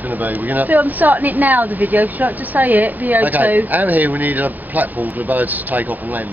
It's going to be. We're going to. I'm starting it now, the video. Should I just say it? Video Okay, two. out here we need a platform for the birds to take off and land.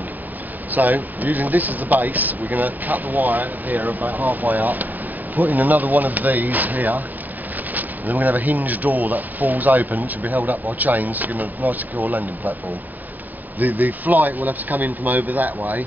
So, using this as the base, we're going to cut the wire here about halfway up, put in another one of these here, and then we're going to have a hinge door that falls open, which will be held up by chains to give them a nice secure landing platform. The, the flight will have to come in from over that way,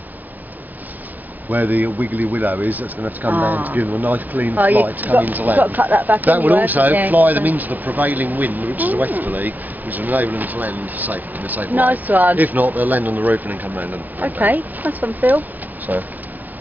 where the wiggly willow is, that's going to have to come down Ah. to give them a nice clean Oh, flight to come got, into land. got to cut that back That will also fly them into the prevailing wind, which is a Mm. westerly, which will enable them to land safe in a safe way. Nice one. If not, they'll land on the roof and then come round and Okay, nice one, Phil. So,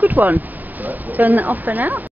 Good one. so Turn that off for now.